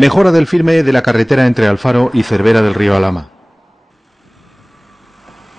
Mejora del firme de la carretera entre Alfaro y Cervera del Río Alama.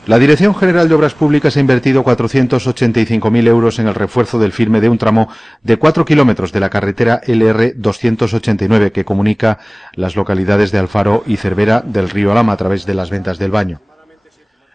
La Dirección General de Obras Públicas ha invertido 485.000 euros en el refuerzo del firme de un tramo de 4 kilómetros de la carretera LR 289 que comunica las localidades de Alfaro y Cervera del Río Alama a través de las ventas del baño.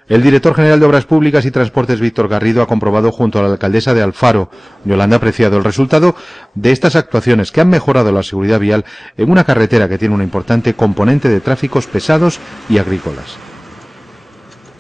El director general de Obras Públicas y Transportes, Víctor Garrido, ha comprobado junto a la alcaldesa de Alfaro, Yolanda Apreciado, el resultado de estas actuaciones que han mejorado la seguridad vial en una carretera que tiene una importante componente de tráficos pesados y agrícolas.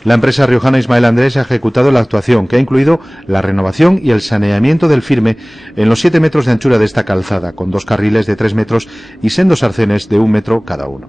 La empresa riojana Ismael Andrés ha ejecutado la actuación que ha incluido la renovación y el saneamiento del firme en los 7 metros de anchura de esta calzada, con dos carriles de 3 metros y sendos arcenes de un metro cada uno.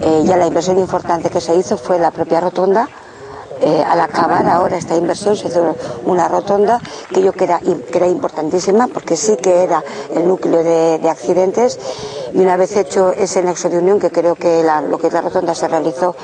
Eh, ya la inversión importante que se hizo fue la propia rotonda eh, al acabar ahora esta inversión se hizo una rotonda que yo creo que era importantísima porque sí que era el núcleo de, accidentes y una vez hecho ese nexo de unión que creo que lo que es la rotonda se realizó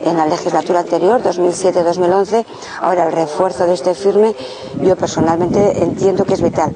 en la legislatura anterior 2007-2011 ahora el refuerzo de este firme yo personalmente entiendo que es vital.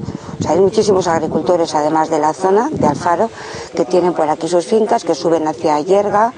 Hay muchísimos agricultores además de la zona de Alfaro que tienen por aquí sus fincas que suben hacia Yerga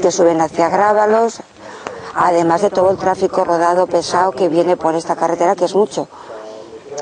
que suben hacia Grábalos además de todo el tráfico rodado pesado que viene por esta carretera, que es mucho.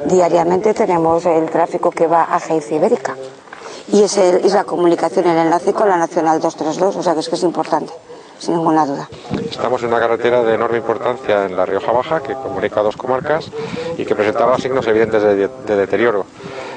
Diariamente tenemos el tráfico que va a Geiz Ibérica y es, la comunicación, el enlace con la Nacional 232, o sea que es que es importante, sin ninguna duda. Estamos en una carretera de enorme importancia en la Rioja Baja que comunica dos comarcas y que presentaba signos evidentes de deterioro.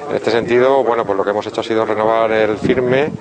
En este sentido, bueno, pues lo que hemos hecho ha sido renovar el firme,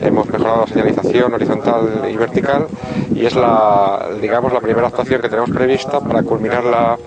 hemos mejorado la señalización horizontal y vertical y es la, digamos, la primera actuación que tenemos prevista para culminarla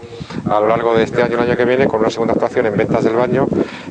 a lo largo de este año y el año que viene con una segunda actuación en ventas del baño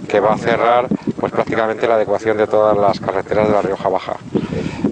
que va a cerrar pues prácticamente la adecuación de todas las carreteras de la Rioja Baja.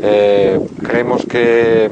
Eh, creemos que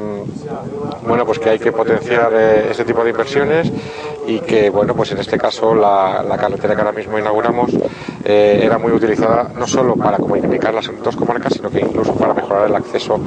bueno pues que hay que potenciar eh, ese tipo de inversiones y que bueno pues en este caso la, carretera que ahora mismo inauguramos eh, era muy utilizada no solo para comunicar las dos comarcas sino que incluso para mejorar el acceso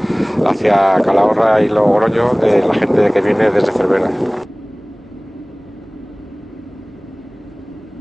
hacia Calahorra y Logroño de la gente que viene desde Cervera.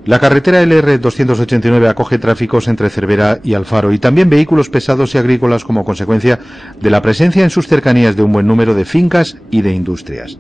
La carretera LR289 acoge tráficos entre Cervera y Alfaro y también vehículos pesados y agrícolas como consecuencia de la presencia en sus cercanías de un buen número de fincas y de industrias.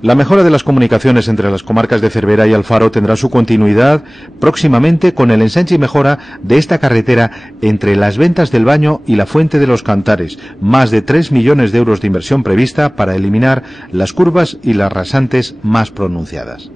La mejora de las comunicaciones entre las comarcas de Cervera y Alfaro tendrá su continuidad próximamente con el ensanche y mejora de esta carretera entre las ventas del baño y la fuente de los cantares, más de 3 millones de euros de inversión prevista para eliminar las curvas y las rasantes más pronunciadas.